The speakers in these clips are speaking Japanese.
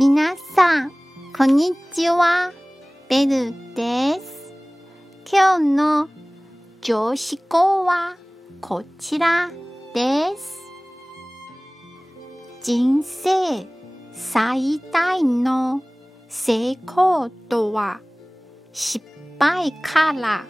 皆さん、こんにちは。ベルです。今日の上司語はこちらです。人生最大の成功とは失敗から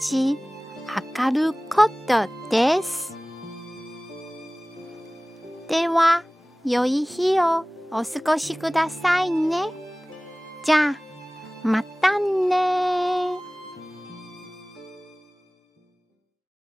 立ち上がることです。では、良い日をお過ごしくださいね。じゃあ、またね